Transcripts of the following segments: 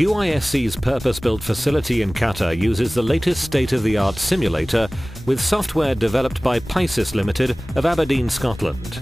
QISC's purpose-built facility in Qatar uses the latest state-of-the-art simulator with software developed by Pisys Limited of Aberdeen, Scotland.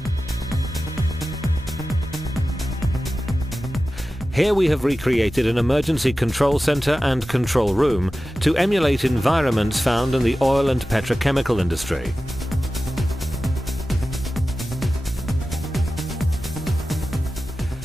Here we have recreated an emergency control centre and control room to emulate environments found in the oil and petrochemical industry.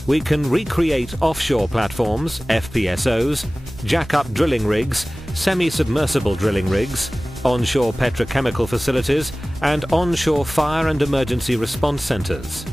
We can recreate offshore platforms, FPSOs, jack-up drilling rigs, semi-submersible drilling rigs, onshore petrochemical facilities and onshore fire and emergency response centres.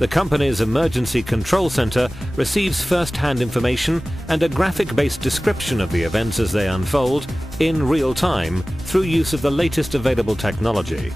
The company's Emergency Control Centre receives first-hand information and a graphic-based description of the events as they unfold in real time through use of the latest available technology.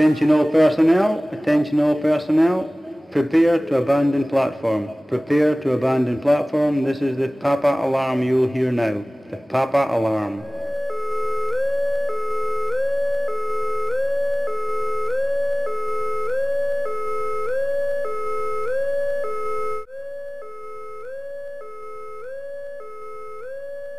Attention all personnel, attention all personnel. Prepare to abandon platform. Prepare to abandon platform. This is the Papa alarm you'll hear now. The Papa alarm.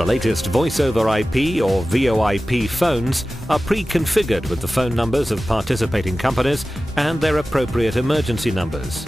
The latest voice over IP or VoIP phones are pre-configured with the phone numbers of participating companies and their appropriate emergency numbers.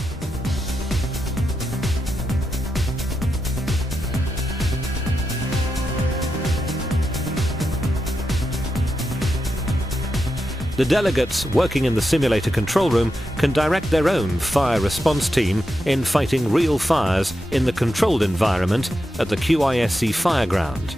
The delegates working in the simulator control room can direct their own fire response team in fighting real fires in the controlled environment at the QISC fireground.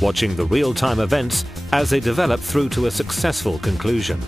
Watching the real-time events as they develop through to a successful conclusion.